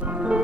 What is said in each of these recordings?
Thank you.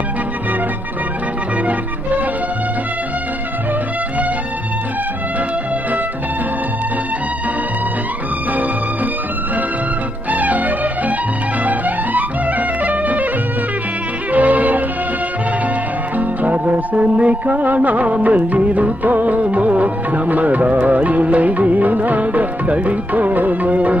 அரசனை காணாமல் இருப்போமோ? நம்மராயுளை வீணாக கழிப்போமோ?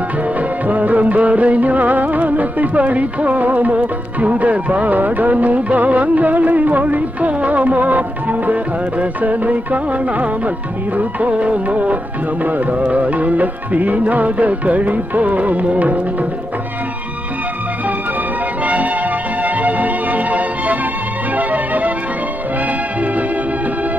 பரம்பரை ஞானத்தை படிப்போமோ யுதர் பாடனுபவங்களை ஒழிப்போமோ? யுத அரசனை காணாமல் இருப்போமோ? நம்மராயுளை வீணாக கழிப்போமோ?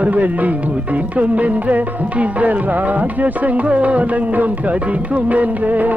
யாக்கோபிலோர் வெள்ளி உதிக்கும் என்றே இசல் ராஜ கதிக்கும் என்று.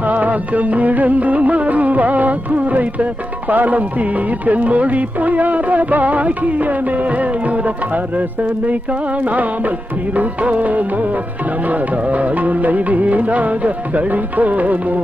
ஆக்கம் இழந்து மறுவா குறைத்த பாலம் தீர்க்கன் மொழி பொய்யாத பாக்கியமேயுத அரசனை காணாமல் இருப்போமோ? நமதாயுள்ளை வீணாக கழிப்போமோ?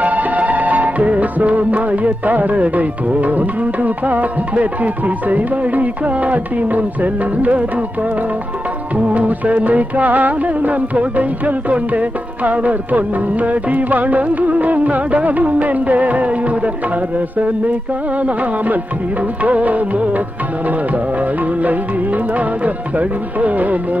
மாய தாரகை தோன்றுது பார் மெற்கு திசை வழி காட்டி முன் செல்லது பார் பூசனை காண நம் கொடைகள் கொண்டே அவர் பொன்னடி வணங்குவோம் நடவும் என்றேயுத அரசனை காணாமல் இருப்போமோ? நமதாயுளை வீணாக கழிப்போமோ?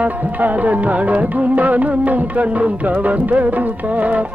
பார் அதன் அழகும் மனமும் கண்ணும் கவர்ந்தது பார்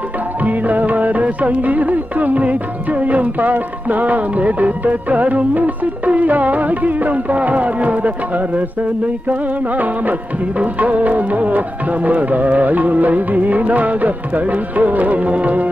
இளவர சங்கிருக்கும் நிச்சயம் பார் நாம் எடுத்த கரும் சித்தியாகிடும் பார். அரசனை காணாமல் இருப்போமோ? நமதாயுளை வீணாக கழிப்போமோ?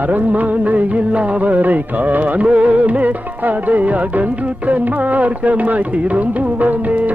அரண்மனையில் அவரை காணோமே. அதை அகன்று தன் மார்க்கமாய் திரும்புவோமே.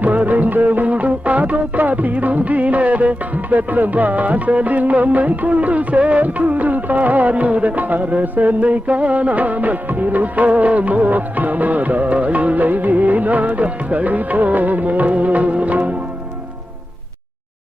மறைந்த உடு அதோ பாத்திரும்பினரே பெற்ற வாசலில் நம்மை கொண்டு சேர்க்குது பாரியுத. அரசனை காணாமல் இருப்போமோ. நமதாயுளை வீணாக கழிப்போமோ.